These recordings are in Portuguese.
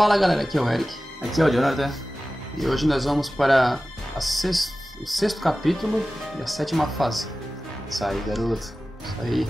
Fala galera, aqui é o Eric. Aqui é o Jonathan. E hoje nós vamos para sexto, o sexto capítulo e a sétima fase. Isso aí, garoto. Isso aí.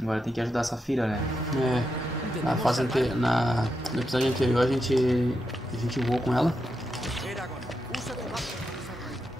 Agora tem que ajudar a Safira, né? É, na fase ante... na... no episódio anterior a gente a gente voou com ela.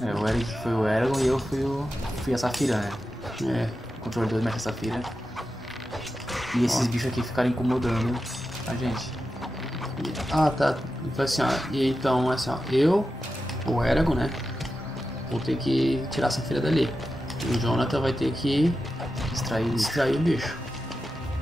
É, o Eric foi o Eragon e eu fui o fui a Safira, né? É, Controle 2 mexe a Safira. E esses bichos aqui ficaram incomodando a gente. e- ah tá. Então assim, ó, e então assim, ó, eu, o Eragon, né? Vou ter que tirar essa filha dali. E o Jonathan vai ter que Distrair isso. distrair o bicho.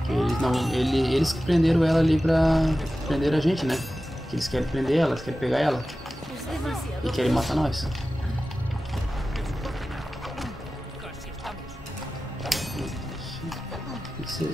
Que eles não, ele, eles que prenderam ela ali pra prender a gente, né? Que eles querem prender ela, eles querem pegar ela e querem matar nós.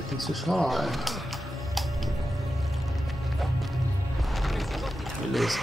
Tem que ser, tem que ser só. é. Beleza.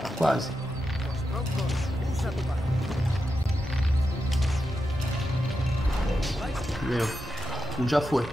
Tá quase. Deu. Um já foi.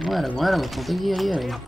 Não era, não era, não tem que ir aí, era.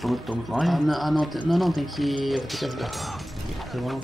Tô, tô muito longe? Ah, não, ah, não, tem- não, não, tem que. Eu vou ter que ajudar. Eu vou não.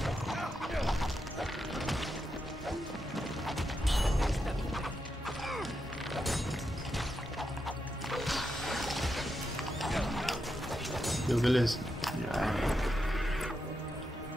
Beleza. Já é.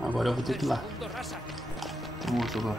Agora eu vou ter que ir lá. Outro agora.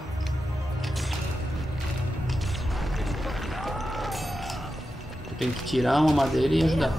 Eu tenho que tirar uma madeira e ajudar.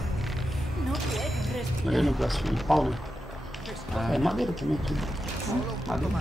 Madeira no próximo, um pau, né? É madeira também, tudo. Madeira.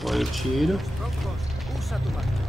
Agora eu tiro.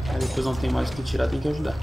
Aí depois não tem mais o que tirar, tem que ajudar.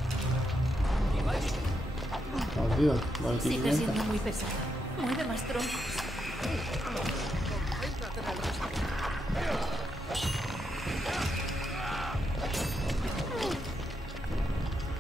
Se que te inventar. siendo muy pesada. Mueve más troncos.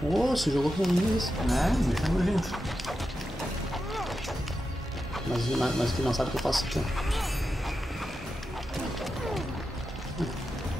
Ô, você jogou com isso. Né? Bicho é nojento. Mas, mas, mas que não sabe que eu faço aqui.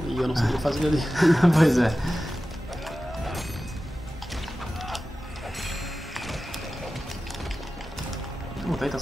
E eu não sei o que fazer ali. pois é.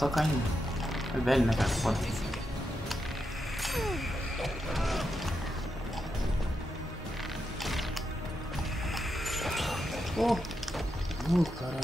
Só caindo. É velho, né, cara? Foda. Oh, oh caramba.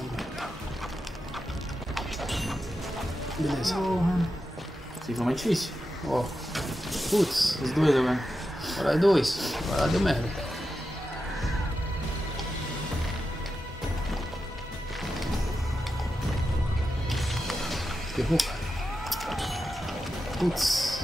Beleza. Esse foi mais difícil. Ó. Putz, Os dois agora. agora é dois. Agora deu merda. Putz.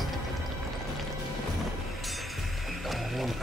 Caramba.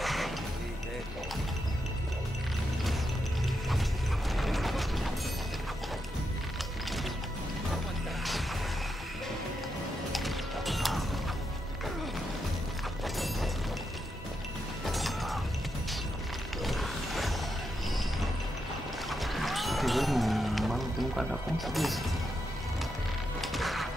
Mano, tem um quadra ponta desse.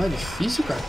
Não é difícil, cara.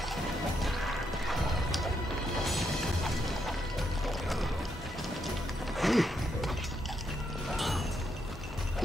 Ih.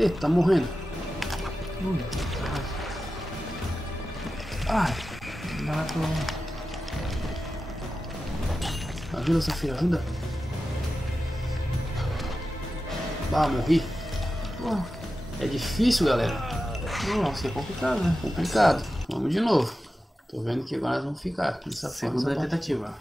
Ih, tá morrendo. Ai, não dá pra... Ajuda, Sofia, ajuda. Ah, morri. É difícil, galera. nossa, é complicado, né? Complicado. Vamos de novo. Tô vendo que agora nós vamos ficar nessa Segunda fase. tentativa.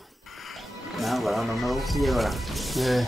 Não, agora não, não vou conseguir agora. É,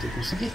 ter que conseguir.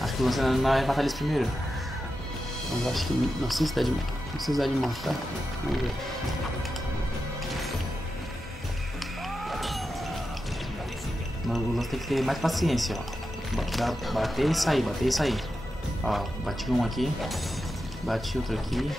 Acho que você não vai matar eles primeiro. Mas acho que não sei se dá de, não dá de matar. Vamos ver. Mas O lance tem que ter mais paciência, ó. Ba- ba- Bater e sair, bater e sair. Ó, bati um aqui, bati outro aqui,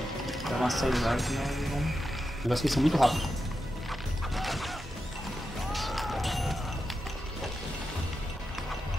dá uma saída lá que nós vamos. Negócio que são muito rápidos.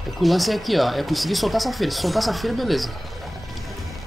É que o lance é aqui, ó. É conseguir soltar essa feira. Se soltar essa feira, beleza.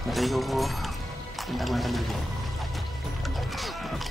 Mas aí eu vou tentar aguentar ele.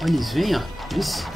Olha, eles vêm, ó. Isso.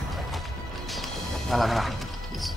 Vai lá, vai lá. Isso.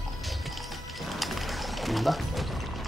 Não dá.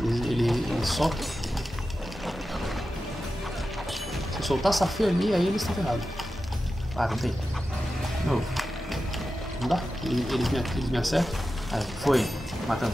Ele, ele, ele solta. Se soltar essa feira ali, aí eles estão ferrados. Ah, tentei. De Novo. Não dá? Eles, eles, me, eles me acertam. Aí, foi. Matando.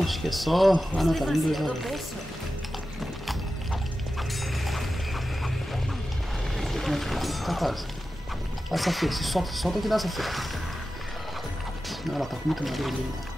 Acho que é só. Ah, não, tá vindo dois peso. Tá quase. Olha essa feira, se solta, solta que dá essa feira. Não, ela tá com muita madeira ali.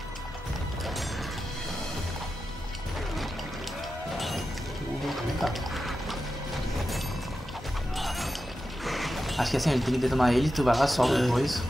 Acho que assim, ele tem que detonar ele, tu vai lá, solta depois.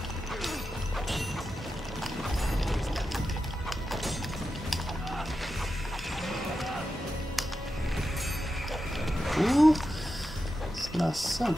Uh! Desgraçado.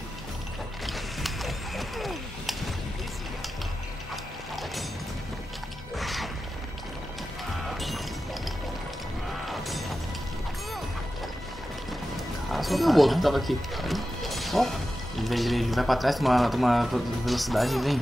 Ah, Cadê o outro que tava aqui? Ó, Ele, ele vai pra trás, toma, toma velocidade e vem.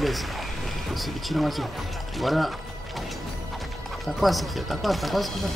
Beleza. Consegui tirar mais um. Agora. Tá quase, filho. Tá quase, tá quase. Tá.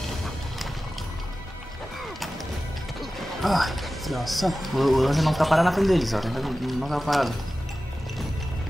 Ai, desgraçado. O, o lance não ficar parado na frente deles, ó. Tenta não ficar parado.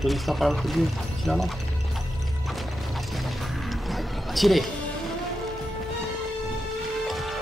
Tô indo ficar parado poder tirar lá. Tirei.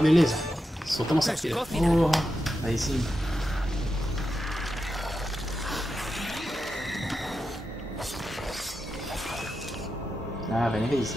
Beleza. Soltamos essa filha. Porra. Aí sim. Ah, vai nem ver isso.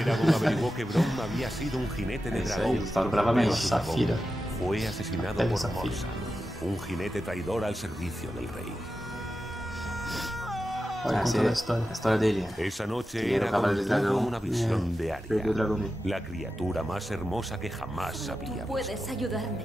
Eragon averiguó que Brom había sido un jinete de Eso dragón. ahí, estaba bravamente. Pero Zafira. Fue asesinado Pega por Zafira. Morsa, un jinete traidor al servicio del rey. Vai Ah, essa contar é a história. a história dele. Esa noche Sí, era Eragon Cavaleiro de tuvo Dragón. una visión de Perdió o Arya, dragão dele. la criatura más hermosa que jamás había Puedes visto. ayudarme.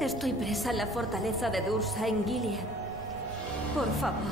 Estoy presa en la fortaleza de Dursa en Gilead. Por favor,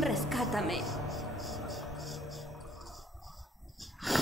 rescátame.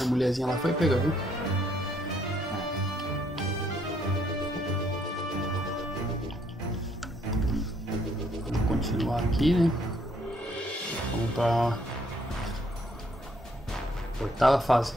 A mulherzinha lá foi pegar, viu? Vamos continuar aqui, né? Vamos pra oitava fase.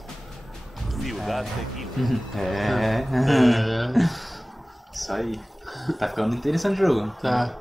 De Gilead. É. É, Isso aí. Tá ficando interessante o jogo. tá.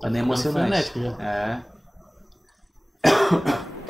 Tá nem emocionante. frenético já. É.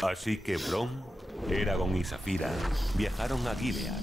Así que Brom, Eragon y Safira viajaron a Gilead,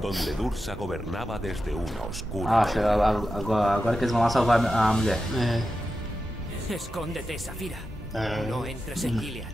donde Dursa gobernaba desde una oscura Ah, chega, agora, agora que eles vão lá salvar a mulher. É. Escóndete, Safira. É. No entres en Gilead.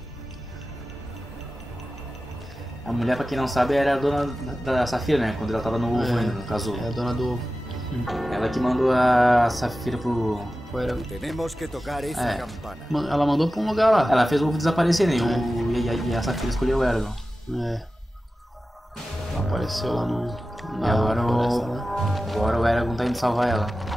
A mulher, pra quem não sabe, era a dona da, da Safira, né? Quando ela tava no ovo ainda, no caso. É a dona do. Ela que mandou a Safira pro. Foi, era- Tenemos que tocar esa Eh. campana. Ela mandou pra um lugar lá. Ela fez o ovo desaparecer, né? E, o, e, a, e a Safira escolheu o Eragon. É. Apareceu lá no. E Na agora floresta o, lá. agora o Eragon tá indo salvar ela.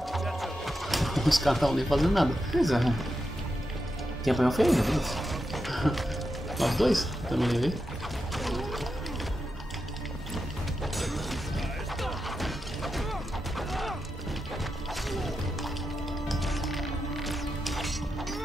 Os caras não nem fazendo nada. Pois é. Quem apanhou foi ele, né? Nós dois também levei.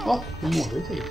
Ó, não morreu, que aí.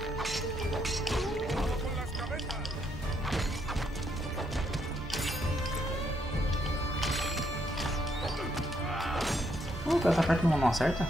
Ô, o cara tá perto não, não acerta?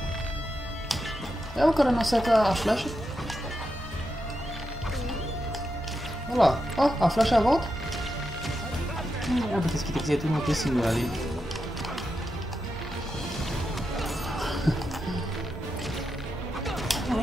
É, o cara não acerta a flecha. Olha lá, ó, a flecha volta. Hum, é, porque isso aqui tem que ser tudo no símbolo ali.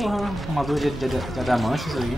Porra, armadura de, de, de adamante isso aí.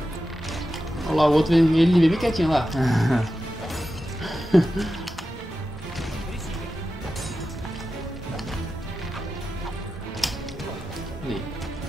Olha lá, o outro, ele, ele bem quietinho lá.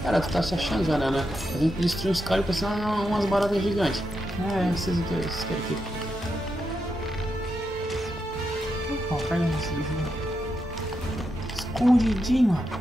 Cara, tu tá se achando já, né? né? A gente destruiu os caras e uma- umas baratas gigantes. É, Vocês o que vocês querem aqui? ó, cai nesse bicho. Escondidinho, ó.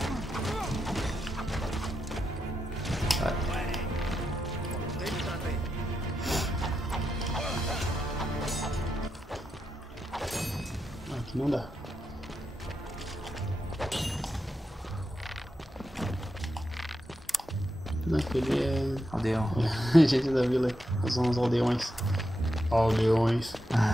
Aldeões.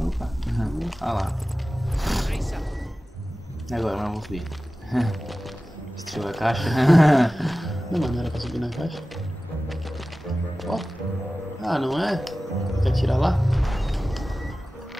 Opa. Olha lá. E agora, vamos subir. Destruiu a caixa. Não, mas não era pra subir na caixa. Ó. Ah, não é? Quer atirar lá?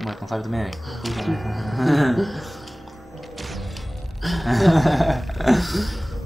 Moleque não sabe também, né?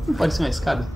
Não pode ser uma escada?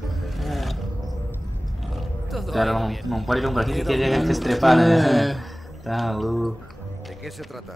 O cara não, não pode ver um buraquinho que querer que se trepar, né? É. Tá louco. ¿De qué se trata?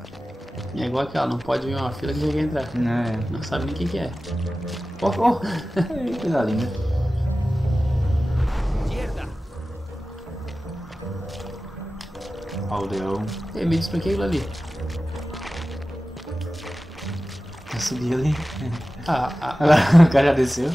E é igual aquela, não pode ver uma fila que já quer entrar. É. Não sabe nem quem que é. Oh, oh. Coisa linda. Izquierda. Aldeão. Ei, me expliquei aquilo ali. Eu subi ali. Ah, ah, lá, o cara já desceu.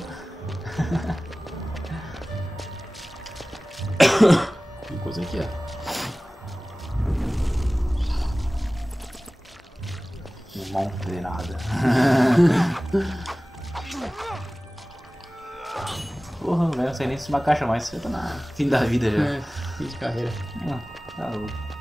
tem coisa aqui, ó. Um monte de nada. Porra, velho, não sei nem se uma caixa mais. Você tá na fim da vida já. É, fim de carreira. Ah, tá louco.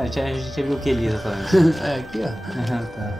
A gente, a gente já viu o que ele exatamente. é, aqui, ó. tá.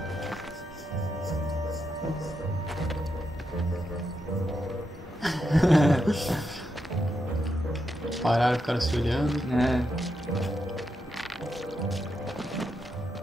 Pararam o cara se olhando. É,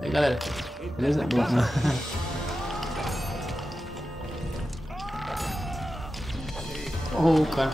Aí, galera. beleza? Bom. Oh, o cara.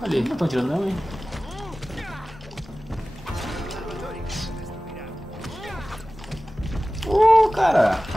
Olha aí. Não estão tirando não, hein?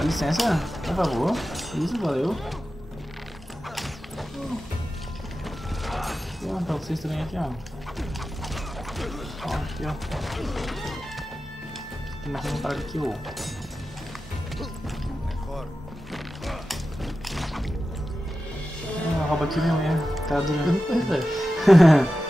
Licença, por favor. Isso, valeu. Ó, pra vocês também aqui, ó. Ó, aqui, ó. Tem mais uma parada aqui, ó. Ah, rouba aqui mesmo, é. Tá durando. É.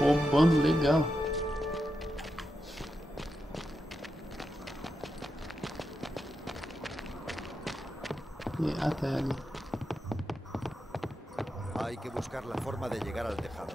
Roubando legal. E, ah, tá ali. Hay que buscar la forma de llegar al tejado.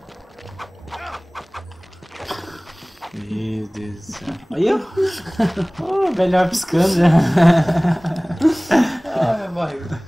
Meu Deus do céu. Aí, ó. Ô, o velho piscando já. Ah, barriga.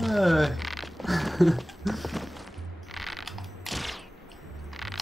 Ai.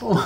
Pô,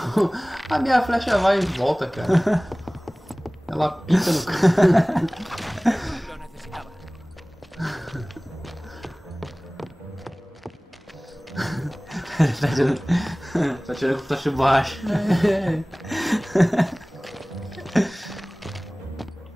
a minha flecha vai e volta, cara. Ela pica no cara. tá tirando. Tá tirando com taxa baixo. É.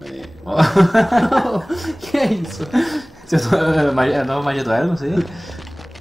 É. Que é isso? Magia- A nova magia do Iron, não sei.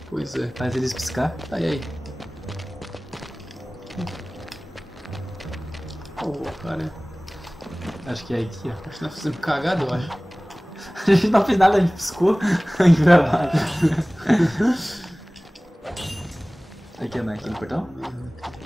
Pois é. Faz eles piscar. Tá aí aí. Pô, cara. Acho que é aqui, ó. Acho que nós fizemos cagada, eu acho. A gente não fez nada, a gente piscou. Aqui baixo. Aqui, né? No portão?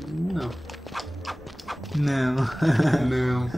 Não. Não. Não.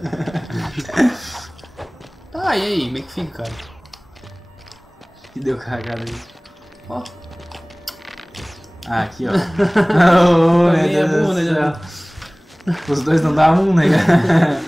Tá, e aí? Como é que fica, cara? Que deu cagada aí. Ó. Ah, aqui, ó. oh, meu Também é Deus bom, do né. Os dois não dá um, né, cara?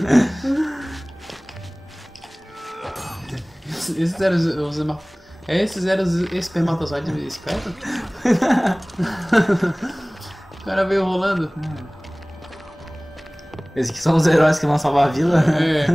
Esses eram os, os Esses eram os espermatozoides espertos? o cara veio rolando. Esses que são os heróis que vão salvar a vila. É.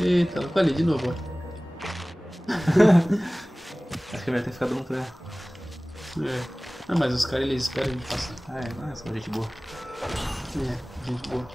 Eita, ficou ali de novo, ó. Acho que vai ter ficado um pra. É. Ah, mas os caras eles esperam a gente passar. Ah, é, não é só gente boa. É, gente boa.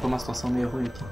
Ficou uma situação meio ruim aqui.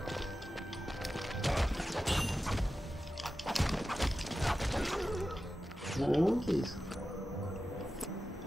Ô, que isso?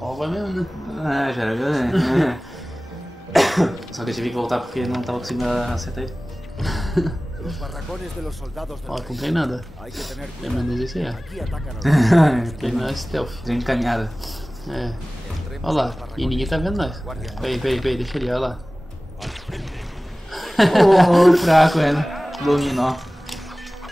Ó, vai mesmo, né? Ah, já era violento. Só que eu tive que voltar porque não tava conseguindo acertar ele. Los barracones de los soldados del Ó, não tem nada. Pelo cuidado. menos esse é. Tem na stealth. Gente caminhada. É. Olha lá. E ninguém tá vendo nós. Peraí, peraí, peraí, deixa ele, olha lá. Ô, fraco, é. Dominó.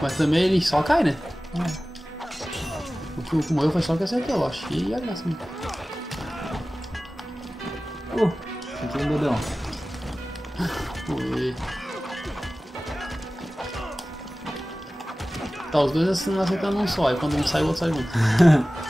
Mas também ele só cai, né? O que o que morreu foi só o que acertou, eu acho. E a graça. né? Uh, aqui um dedão. Foi. Tá, os dois assim acertando um só, e quando um sai, o outro sai junto.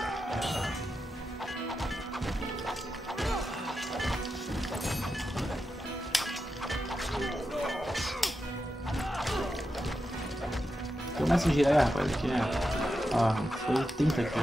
girar, rapaz, aqui é. Ó, foi 30 aqui.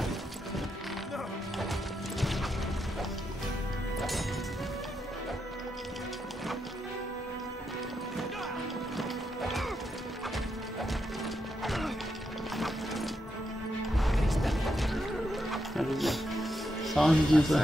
Só um ajudinho pra.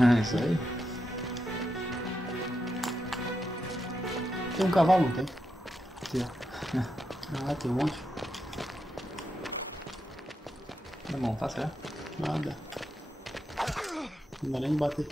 Ah, Isso aí. Tem um cavalo, não tem? Aqui, ó. Ah, tem um monte. Tá bom, tá certo. Nada. Não dá nem bater.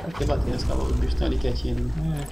Pra que bater esse cavalo? Os bichos estão ali quietinhos. Né?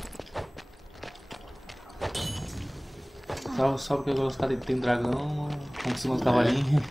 Só, só porque os caras tem dragão, consigo os cavalinhos.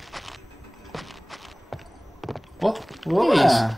Ó, que é isso?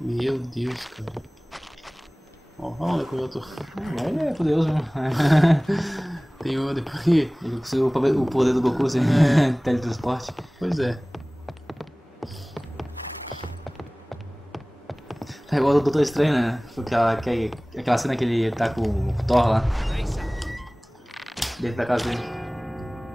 Meu Deus, cara. Ó, olha onde é que eu tô. Ele é poderoso mesmo. Tem o depois. Ele conseguiu o poder- o do Goku sem teletransporte. Pois é. É igual do Doutor Estranho, né? Aquela, aquela, aquela cena que ele tá com o Thor lá. Dentro da casa dele.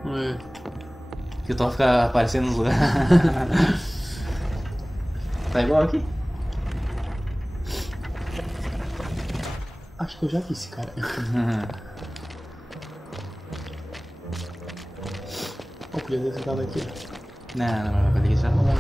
É. Que o Thor fica aparecendo nos lugares. tá igual aqui? Acho que eu já vi esse cara. Podia ter sentado aqui. Não, não, não, vai ter que já. Vamos lá.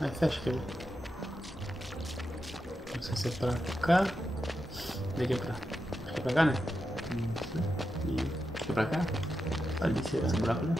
Aí fecha aqui. Não sei se é pra cá. Daqui é pra. Acho que é pra cá, né? E Fica pra cá? ali será. Esse buraco ali?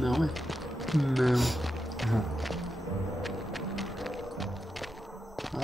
Não é? Não.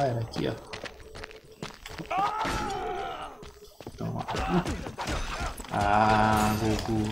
Ah, era aqui, ó. Então, ó. Ah, Goku.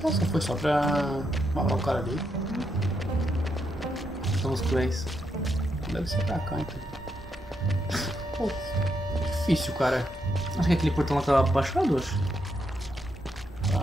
Nossa, foi só pra matar o cara ali. Somos cruéis. Deve ser pra cá, então. Pô, difícil, cara. Acho que aquele portão lá tava abaixado, acho. Tá.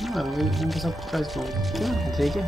Não, vamos, vamos passar por trás então. Ah, Entrei aqui.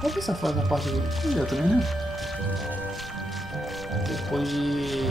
Qual que é essa fase na parte dele? Eu também não. Depois de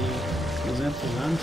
200 anos,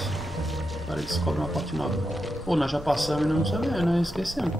cara descobre uma parte nova. Pô, nós já passamos e não sabemos, nós esquecemos.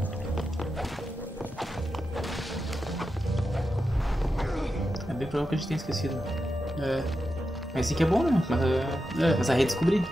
É bem provável que a gente tenha esquecido. É, Mas sim que é bom, né? Mas, é... É. Mas a redescobrir.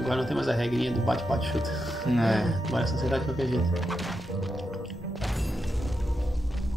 agora não tem mais a regrinha do bate-bate-chuta. É. Agora é só acertar de qualquer jeito.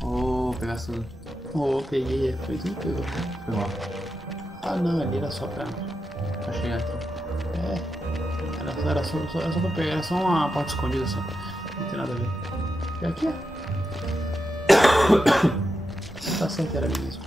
Oh, pegar tudo. Oh, peguei, foi tudo que pegou. Foi mal. Ah não, ali era só pra. Pra chegar aqui. É. Era, era, só, só, era só pra pegar, era só uma parte escondida só. Não tem nada a ver. E aqui, ó. tá certo, era ali mesmo.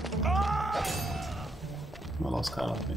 Olha lá os caras lá também.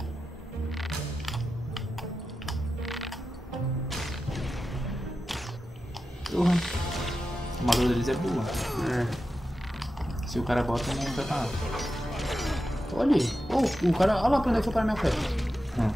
Porra. A armadura deles é boa. É. Se o cara bota, não vai pra nada. Olha aí. Oh, o cara. Olha lá pra onde foi para minha flecha. Hum.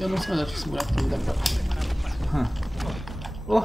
Eu não sei, mas acho que esse buraco aqui dá pra. Oh,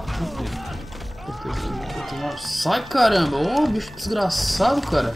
Sai caramba! Ô bicho desgraçado, cara!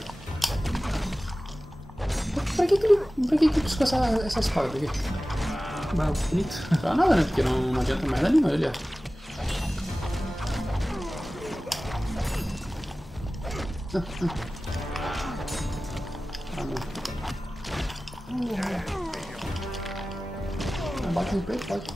Ele buscou essa, essa espada aqui? bonito. Pra nada, né? Porque não, não adianta merda nenhuma ele, ó. Ah, não. Ah, bate no peito, pode.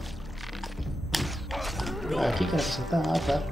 Ah, aqui que era pra acertar? Ah, tá.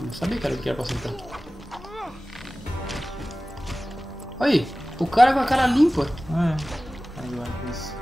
Não sabia que era que era pra acertar. Olha aí, o cara com a cara limpa. É. Isso.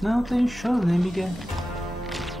Não tem chance, né, Miguel?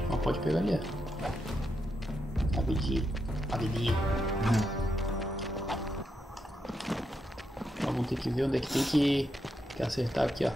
Mas pode pegar ali. A vidinha. Então vamos ter que ver onde é que tem que, que acertar aqui, ó.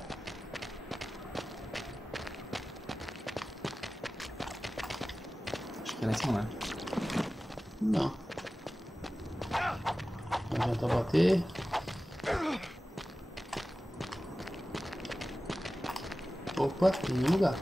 Acho que é lá em cima, né? Não. Não adianta bater. Opa, tem nenhum lugar.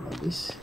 Vai descer.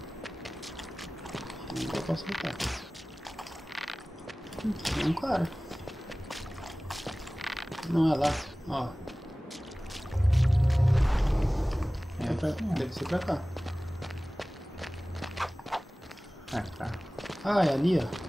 Não dá pra acertar. Hum, Tem um cara. Não é lá, ó. É pra, deve ser pra cá. Ah, tá. Ah, é ali, ó.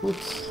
Putz.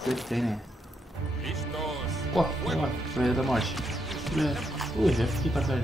Acertei, né? Pô, lá. Foi da morte. É. Ui, já fiquei pra trás.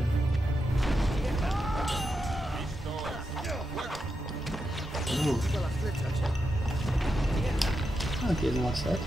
Uh, Ah, aqui não acerta.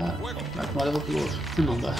Ah, um lado eu vou pro outro. Não dá.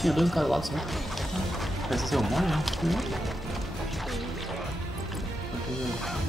Tinha dois caras lá só. parece ser um monte, né? Ali.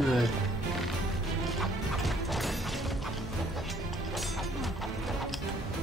É.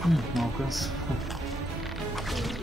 Hum, não alcanço.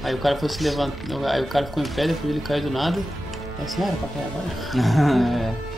Aí o cara foi se levantar. Aí o cara ficou em pé, depois ele caiu do nada. Aí assim, ah, era pra cair agora. é.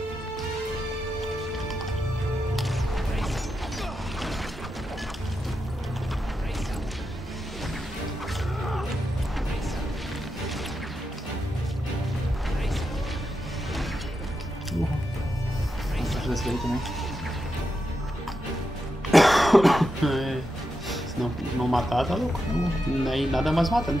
Matar, tá louco. Não, aí nada mais mata, né?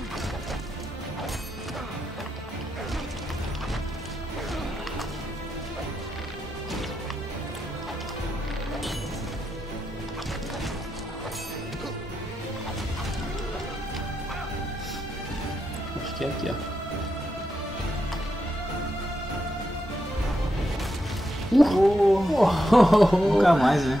Nunca mais, né?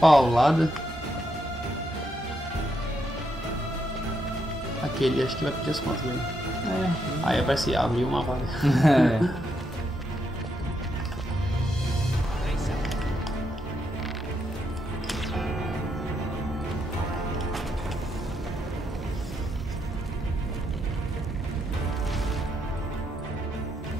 Paulada. Aquele acho que vai pedir as contas dele. Aí aparece abrir uma vaga. É.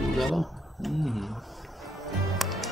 Lugar lá. Uhum.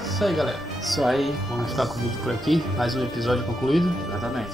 isso aí, galera. Isso aí. Vamos ficar com o vídeo por aqui. Mais um episódio concluído. Exatamente.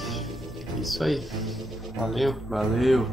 Isso aí. Valeu. Valeu.